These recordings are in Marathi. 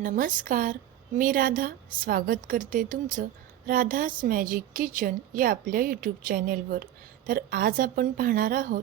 नमस्कार मी राधा. स्वागत करते तुमचं राधास मॅजिक किचन या आपल्या यूट्यूब चॅनेलवर तर आज आपण पाहणार आहोत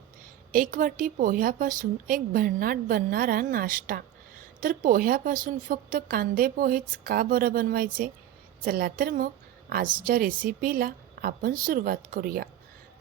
एक वाटी पोह्यापासून एक भन्नाट बनणारा नाश्ता. तर पोह्यापासून फक्त कांदे पोहेच का बरं बनवायचे? चला तर मग आजच्या रेसिपीला आपण सुरुवात करूया.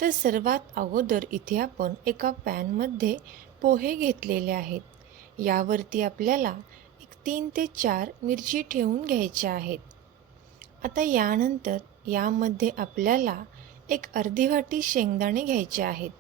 तर सर्वात अगोदर इथे आपण एका पॅनमध्ये पोहे घेतलेले आहेत. यावरती आपल्याला तीन ते चार मिरची ठेवून घ्यायच्या आहेत. आता यानंतर यामध्ये आपल्याला एक अर्धी वाटी शेंगदाणे घ्यायचे आहेत.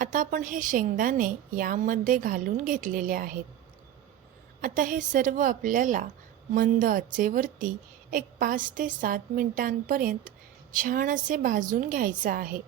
आता आपण हे शेंगदाणे यामध्ये घालून घेतलेले आहेत. आता हे सर्व आपल्याला मंद आचेवरती एक पाच ते सात मिनिटांपर्यंत छान असे भाजून घ्यायचं आहे.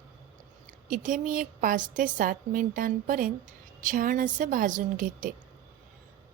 इथे मी एक पाच ते सात मिनिटांपर्यंत छान असं भाजून घेते.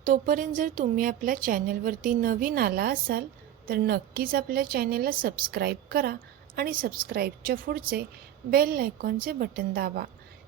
तोपर्यंत जर तुम्ही आपल्या चॅनलवरती नवीन आला असाल तर नक्कीच आपल्या चॅनलला सबस्क्राईब करा आणि सबस्क्राईबच्या पुढचे बेल आयकॉनचे बटन दाबा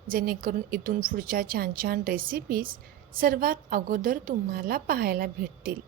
जेणेकरून इथून पुढच्या छान छान रेसिपीज सर्वात अगोदर तुम्हाला पाहायला भेटतील.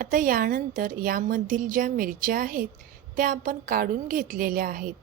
आता यानंतर यामधील ज्या मिरच्या आहेत त्या आपण काढून घेतलेल्या आहेत.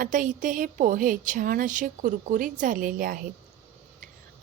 आता इथे हे पोहे छान असे कुरकुरीत झालेले आहेत.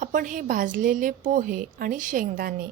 आपण हे भाजलेले पोहे आणि शेंगदाणे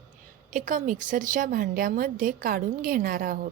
एका मिक्सरच्या भांड्यामध्ये काढून घेणार आहोत.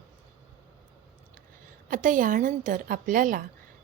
आता यानंतर आपल्याला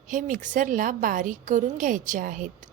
हे मिक्सरला बारीक करून घ्यायचे आहेत.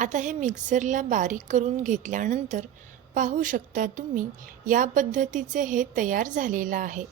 आता हे मिक्सरला बारीक करून घेतल्यानंतर पाहू शकता तुम्ही या पद्धतीचे हे तयार झालेलं आहे.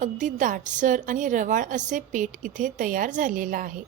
अगदी दाटसर आणि रवाळ असे पीठ इथे तयार झालेलं आहे.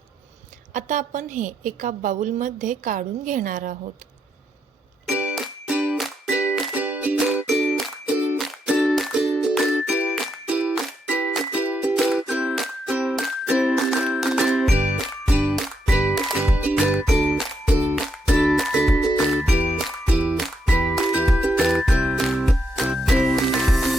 आता आपण हे एका बाउलमध्ये काढून घेणार आहोत.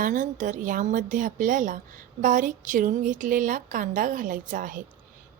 त्यानंतर यामध्ये आपल्याला बारीक चिरून घेतलेला कांदा घालायचा आहे.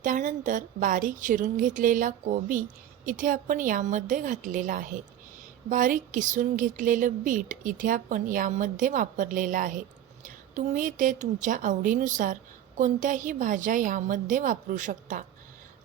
त्यानंतर बारीक चिरून घेतलेला कोबी इथे आपण यामध्ये घातलेला आहे. बारीक किसून घेतलेलं बीट इथे आपण यामध्ये वापरलेलं आहे. तुम्ही ते तुमच्या आवडीनुसार कोणत्याही भाज्या यामध्ये वापरू शकता.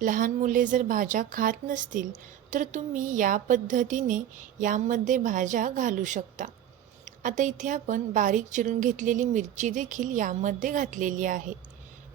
लहान मुले जर भाज्या खात नसतील तर तुम्ही या पद्धतीने यामध्ये भाज्या घालू शकता. आता इथे आपण बारीक चिरून घेतलेली मिरची देखील यामध्ये घातलेली आहे.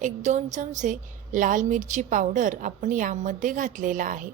एक दोन चमचे लाल मिरची पावडर आपण यामध्ये घातलेला आहे.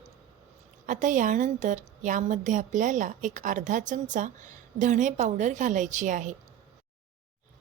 आता यानंतर यामध्ये आपल्याला एक अर्धा चमचा धणे पावडर घालायची आहे.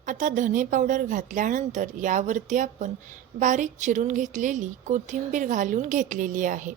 आता धणे पावडर घातल्यानंतर यावरती आपण बारीक चिरून घेतलेली कोथिंबीर घालून घेतलेली आहे.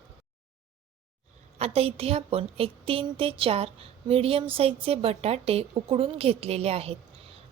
आता इथे आपण एक तीन ते चार मीडियम साईजचे बटाटे उकडून घेतलेले आहेत.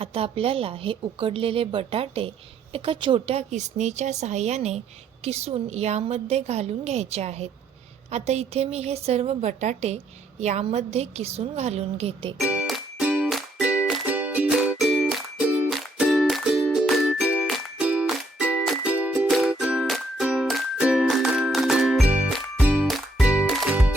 आता आपल्याला हे उकडलेले बटाटे एका छोट्या किसणीच्या सहाय्याने किसून यामध्ये घालून घ्यायचे आहेत. आता इथे मी हे सर्व बटाटे यामध्ये किसून घालून घेते.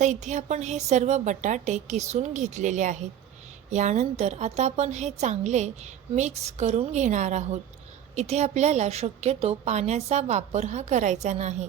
आता इथे आपण हे सर्व बटाटे किसून घेतलेले आहेत. यानंतर आता आपण हे चांगले मिक्स करून घेणार आहोत. इथे आपल्याला शक्यतो पाण्याचा वापर हा करायचा नाही.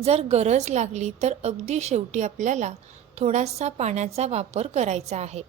जर गरज लागली तर अगदी शेवटी आपल्याला थोडासा पाण्याचा वापर करायचा आहे.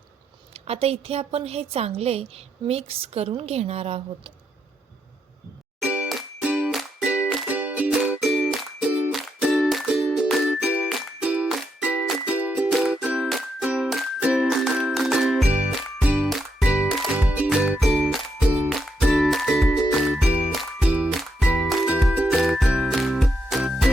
आता इथे आपण हे चांगले मिक्स करून घेणार आहोत.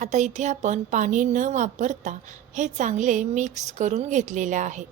आता इथे आपण पाणी न वापरता हे चांगले मिक्स करून घेतलेले आहे.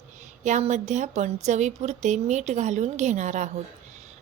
यामध्ये आपण चवीपुरते मीठ घालून घेणार आहोत.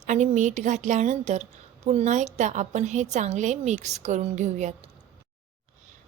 आणि मीठ घातल्यानंतर पुन्हा एकदा आपण हे चांगले मिक्स करून घेऊयात.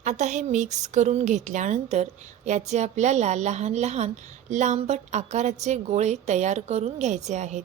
आता हे मिक्स करून घेतल्यानंतर याचे आपल्याला लहान लहान लांबट आकाराचे गोळे तयार करून घ्यायचे आहेत.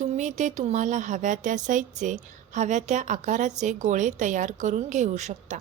तुम्ही ते तुम्हाला हव्या त्या साईजचे हव्या त्या आकाराचे गोळे तयार करून घेऊ शकता.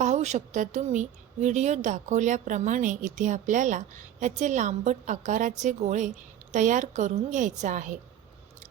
पाहू शकता तुम्ही व्हिडिओ दाखवल्याप्रमाणे इथे आपल्याला याचे लांबट आकाराचे गोळे तयार करून घ्यायचं आहे.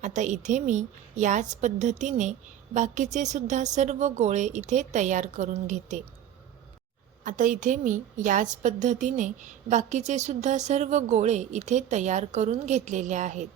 आता इथे मी याच पद्धतीने बाकीचे सुद्धा सर्व गोळे इथे तयार करून घेते. आता इथे मी याच पद्धतीने बाकीचे सुद्धा सर्व गोळे इथे तयार करून घेतलेले आहेत.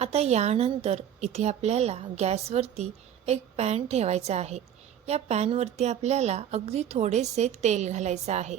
आता यानंतर इथे आपल्याला गॅसवरती एक पॅन ठेवायचा आहे. या पॅनवरती आपल्याला अगदी थोडेसे तेल घालायचं आहे.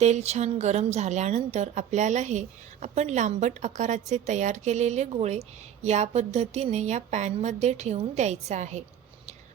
तेल छान गरम झाल्यानंतर आपल्याला हे आपण लांबट आकाराचे तयार केलेले गोळे या पद्धतीने या पॅनमध्ये ठेवून द्यायचं आहे.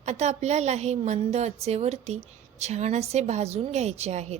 आता आपल्याला हे मंद आचेवरती छान असे भाजून घ्यायचे आहेत.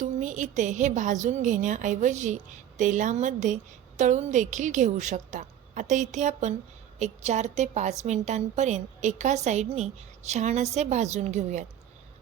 तुम्ही इथे हे भाजून घेण्याऐवजी तेलामध्ये तळून देखील घेऊ शकता. आता इथे आपण एक चार ते पाच मिनिटांपर्यंत एका साईडनी छान असे भाजून घेऊयात.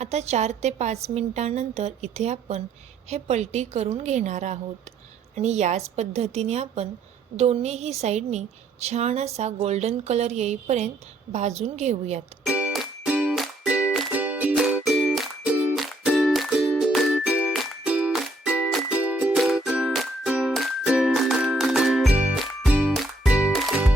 आता चार ते पाच मिनिटांनंतर इथे आपण हे पलटी करून घेणार आहोत आणि याच पद्धतीने आपण दोन्हीही साईडनी छान असा गोल्डन कलर येईपर्यंत भाजून घेऊयात.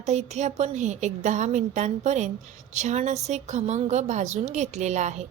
आता इथे आपण हे एक दहा मिनिटांपर्यंत छान असे खमंग भाजून घेतलेलं आहे.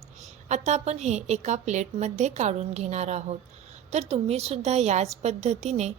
आता आपण हे एका प्लेटमध्ये काढून घेणार आहोत. तर तुम्हीसुद्धा याच पद्धतीने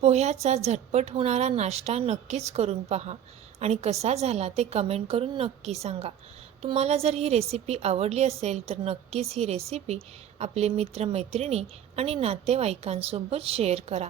पोह्याचा झटपट होणारा नाश्ता नक्कीच करून पहा. आणि कसा झाला ते कमेंट करून नक्की सांगा. तुम्हाला जर ही रेसिपी आवडली असेल तर नक्कीच ही रेसिपी आपले मित्रमैत्रिणी आणि नातेवाईकांसोबत शेअर करा.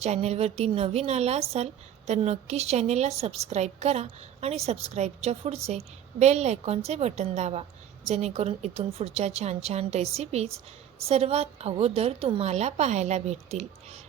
चॅनेलवरती नवीन आला असाल तर नक्कीच चॅनेलला सबस्क्राईब करा आणि सबस्क्राईबच्या पुढचे बेल आयकॉनचे बटन दाबा जेणेकरून इथून पुढच्या छान छान रेसिपीज सर्वात अगोदर तुम्हाला पाहायला भेटतील.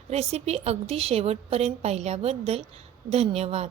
रेसिपी अगदी शेवटपर्यंत पाहिल्याबद्दल धन्यवाद.